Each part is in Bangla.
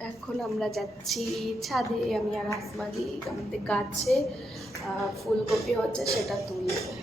এখন আমরা যাচ্ছি ছাদে আমি আর আসমাদি আমাদের গাছে ফুলকপি হচ্ছে সেটা তুলবে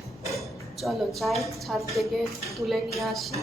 চলো যাই ছাদ থেকে তুলে নিয়ে আসি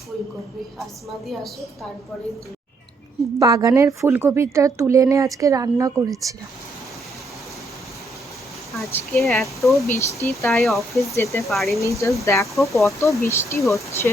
ফুলকপি। আসমাদি আসুক তারপরে বাগানের ফুলকপিটা তুলে এনে আজকে রান্না করেছিলাম। আজকে এত বৃষ্টি তাই অফিস যেতে পারিনি। জাস্ট দেখো কত বৃষ্টি হচ্ছে।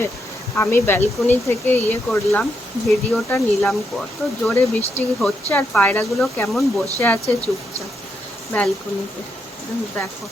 আমি ব্যালকনি থেকে ইয়ে করলাম ভিডিওটা নিলাম কত জোরে বৃষ্টি হচ্ছে আর পায়রাগুলো কেমন বসে আছে চুপচাপ ব্যালকনিতে। দেখো।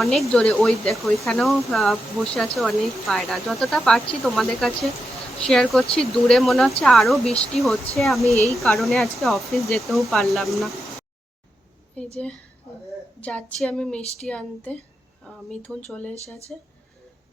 অনেক জোরে ওই দেখো আহ, বসে আছে অনেক পায়রা। যতটা পারছি তোমাদের কাছে শেয়ার করছি দূরে মনে হচ্ছে আরও বৃষ্টি হচ্ছে আমি এই কারণে আজকে অফিস যেতেও পারলাম না। এই যে যাচ্ছি আমি মিষ্টি আনতে মিথুন চলে এসেছে।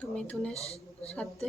তো মিথুনের সাথে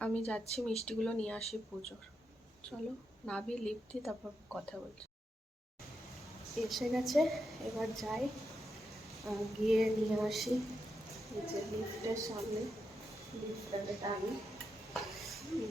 আমি যাচ্ছি, মিষ্টিগুলো নিয়ে আসি পুজোর। চলো নাবি লিফটি তারপর কথা বলছি। এসে গেছে, এবার যাই। গিয়ে নিয়ে আসি। যে লিফটের সামনে লিফটটাকে টানি।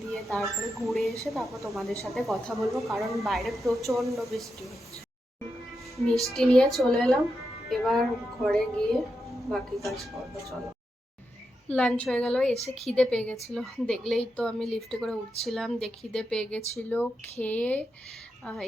দিয়ে তারপরে ঘুরে এসে তারপর তোমাদের সাথে কথা বলব, কারণ বাইরে প্রচণ্ড বৃষ্টি হচ্ছে। মিষ্টি নিয়ে চলে এলাম, এবার ঘরে গিয়ে বাকি কাজ করব, চলো। লাঞ্চ হয়ে গেল এসে খিদে পেয়ে গেছিল। দেখলেই তো আমি লিফটে করে উঠছিলাম দিয়ে খিদে পেয়ে গেছিল খেয়ে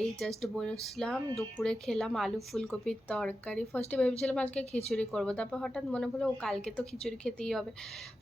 এই জাস্ট বসলাম দুপুরে খেলাম আলু ফুলকপির তরকারি। ফার্স্টে ভেবেছিলাম আজকে খিচুড়ি করব তারপর হঠাৎ মনে পড়ল ও কালকে তো খিচুড়ি খেতেই হবে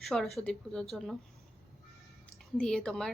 সরস্বতী পুজোর জন্য। দিয়ে তোমার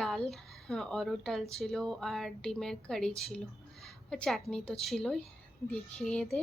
ডাল আহ, অরহর ডাল ছিল আর ডিমের কারি ছিল আর চাটনি তো ছিলই। দিয়ে খেয়ে দে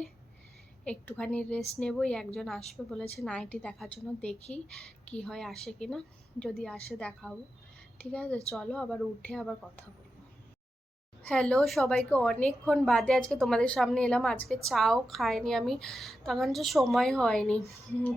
একটুখানি রেস্ট নেব একজন আসবে বলেছে নাইটি দেখার জন্য দেখি কি হয়, আসে কি না যদি আসে দেখাবো। ঠিক আছে, চলো আবার উঠে আবার কথা বলব। হ্যালো সবাইকে অনেকক্ষণ বাদে আজকে তোমাদের সামনে এলাম। আজকে চাও খাইনি আমি, তখন যে সময় হয়নি।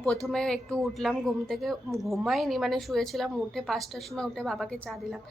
প্রথমে একটু উঠলাম, ঘুম থেকে ঘুমাইনি মানে শুয়েছিলাম, উঠে পাঁচটার সময় উঠে বাবাকে চা দিলাম।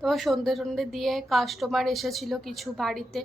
তোমার সন্ধে সন্ধে দিয়ে কাস্টমার এসেছিল কিছু বাড়িতে,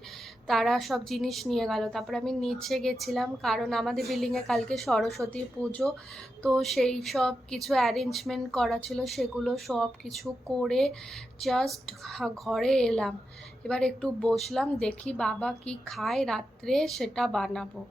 তারা সব জিনিস নিয়ে গেল। তারপরে আমি নিচে গেছিলাম, কারণ আমাদের বিল্ডিংয়ে কালকে সরস্বতী পুজো, তো সেই সব কিছু অ্যারেঞ্জমেন্ট করা ছিল, সেগুলো সব কিছু করে জাস্ট ঘরে এলাম। এবার একটু বসলাম, দেখি বাবা কি খায় রাত্রে সেটা বানাবো।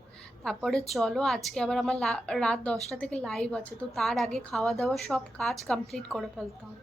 তারপরে চলো, আজকে আবার আমার রাত দশটা থেকে লাইভ আছে, তো তার আগে খাওয়া দাওয়া সব কাজ কমপ্লিট করে ফেলতে হবে।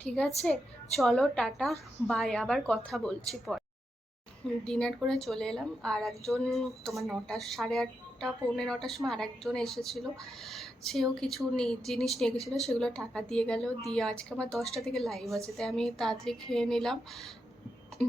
ঠিক আছে? চলো, টাটা বাই আবার কথা বলছি পরে। ডিনার করে চলে এলাম, আর একজন তোমার নটা সাড়ে আটটা, পৌনে নটার সময় আর একজন এসেছিল। সেও কিছু জিনিস নিয়ে গেছিল, সেগুলো টাকা দিয়ে গেল, দিয়ে আজকে আমার দশটা থেকে লাইভ আছে, তাই আমি তাড়াতাড়ি খেয়ে নিলাম।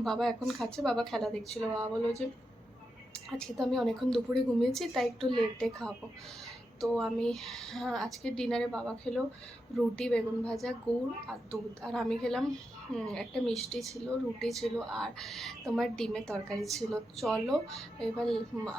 বাবা এখন খাচ্ছে, বাবা খেলা দেখছিল। বাবা বলল যে, আজকে তো আমি অনেকক্ষণ দুপুরে ঘুমিয়েছি, তাই একটু লেটে খাব। তো আমি হ্যাঁ, আজকে ডিনারে বাবা খেলো রুটি বেগুন ভাজা গুড় আর দুধ। আর আমি খেলাম একটা মিষ্টি ছিল রুটি ছিল আর তোমার ডিমের তরকারি ছিল। চলো এবার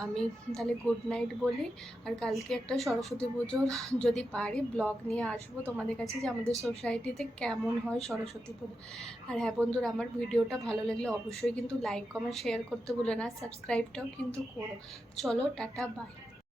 আমি তাহলে গুড নাইট বলি। আর কালকে একটা সরস্বতী পুজোর যদি পারি ব্লগ নিয়ে আসব তোমাদের কাছে যে আমাদের সোসাইটিতে কেমন হয় সরস্বতী পুজো। আর হ্যাঁ বন্ধুরা আমার ভিডিওটা ভালো লাগলে অবশ্যই কিন্তু লাইক কমেন্ট শেয়ার করতে ভুলো না সাবস্ক্রাইবটাও কিন্তু করো। চলো টাটা বাই